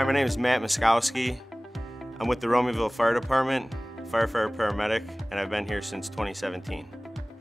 my name is Matt Mieszkowski. I'm with the Romeoville Fire Department, firefighter paramedic, and I've been here since 2017.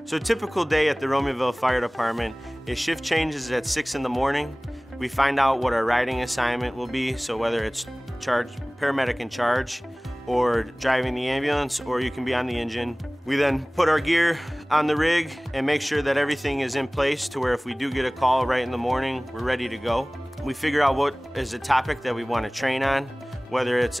So typical day at the Romeoville Fire Department is shift changes at 6 in the morning. We find out what our riding assignment will be, so whether it's charge, paramedic in charge, or driving the ambulance, or you can be on the engine. We then put our gear on the rig and make sure that everything is in place to where if we do get a call right in the morning, we're ready to go. We figure out what is the topic that we want to train on, whether it's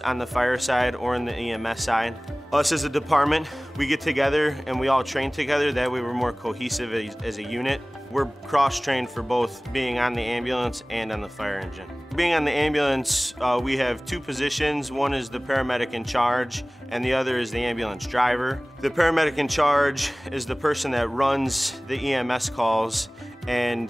on the fire side or in the EMS side. Us as a department, we get together and we all train together. That way we're more cohesive as, as a unit. We're cross-trained for both being on the ambulance and on the fire engine. Being on the ambulance, uh, we have two positions. One is the paramedic in charge and the other is the ambulance driver. The paramedic in charge is the person that runs the EMS calls and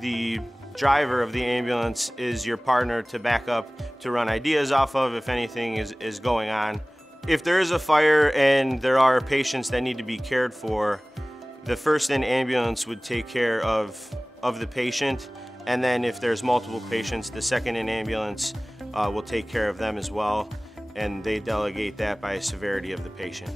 the driver of the ambulance is your partner to back up to run ideas off of if anything is, is going on. If there is a fire and there are patients that need to be cared for, the first in ambulance would take care of, of the patient, and then if there's multiple patients, the second in ambulance uh, will take care of them as well, and they delegate that by severity of the patient.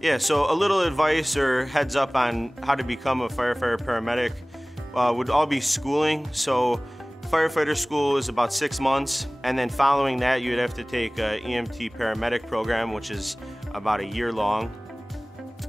Yeah, so a little advice or heads up on how to become a firefighter paramedic uh, would all be schooling. So firefighter school is about six months, and then following that, you'd have to take a EMT paramedic program, which is about a year long.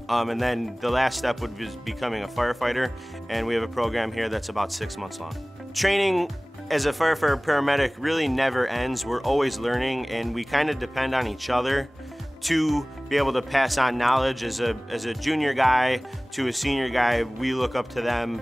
Um, and then the last step would be becoming a firefighter, and we have a program here that's about six months long. Training as a firefighter paramedic really never ends. We're always learning, and we kind of depend on each other to be able to pass on knowledge as a, as a junior guy to a senior guy. We look up to them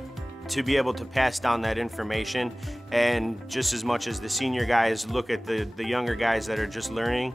to be able to pass down that information and just as much as the senior guys look at the, the younger guys that are just learning,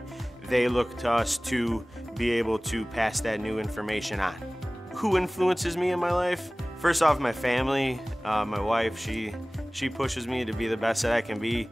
they look to us to be able to pass that new information on. Who influences me in my life? First off, my family, uh, my wife, she, she pushes me to be the best that I can be.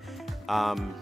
Um,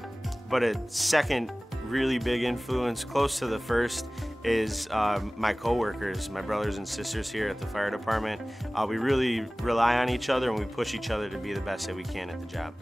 but a second really big influence, close to the first, is um, my coworkers, my brothers and sisters here at the fire department. Uh, we really rely on each other and we push each other to be the best that we can at the job.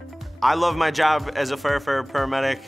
I love my job as a firefighter paramedic.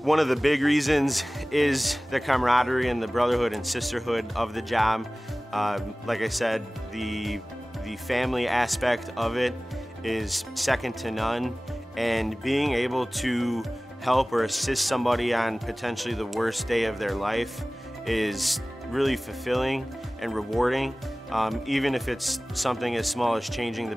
One of the big reasons is the camaraderie and the brotherhood and sisterhood of the job. Um, like I said, the, the family aspect of it is second to none and being able to help or assist somebody on potentially the worst day of their life is really fulfilling and rewarding. Um, even if it's something as small as changing the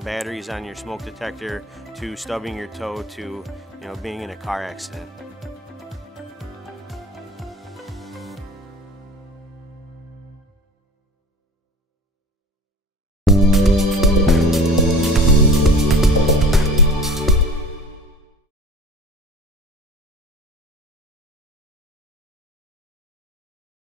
batteries on your smoke detector to stubbing your toe to you know being in a car accident.